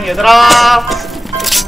중 얘들아.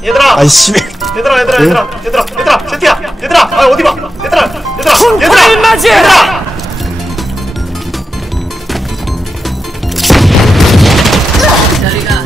얘들아. 아이 씨 얘들아 얘들아 얘들아 얘들아 얘들아 세티야 얘들아. 아 어디 봐? 얘들아 얘들아 얘들아. 맞이! 얘들아.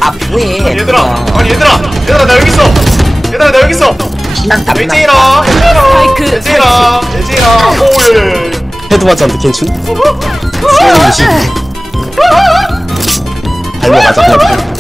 아 뭐해 얘들아. 아니 얘들아. 얘들아 나 여기 있어. 얘들아 나 여기 있어. 스파이크 예진이라 예진이라. 오예 헤드 맞았는데 괜춘? 수현이 무시 발로 맞아 그냥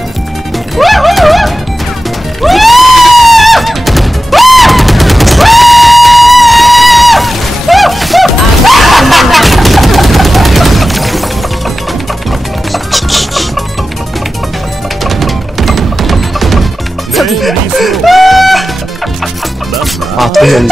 Matei ah! ele.